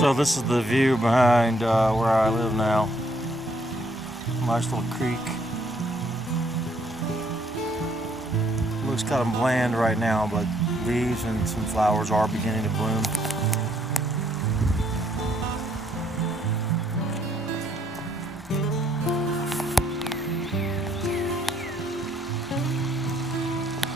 this is the view behind uh, where I live now. Nice little creek. Looks kind of bland right now, but leaves and some flowers are beginning to bloom.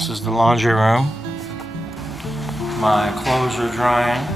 This is the laundry room. My clothes are drying.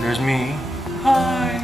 There's me. Hi.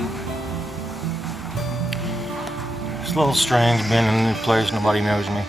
It's a little strange being in a new place, nobody knows me.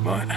But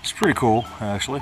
it's pretty cool, actually.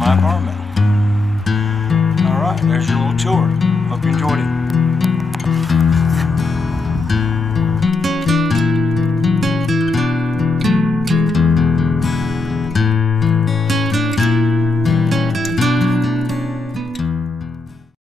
my apartment. Alright, there's your little tour. Hope you enjoyed it.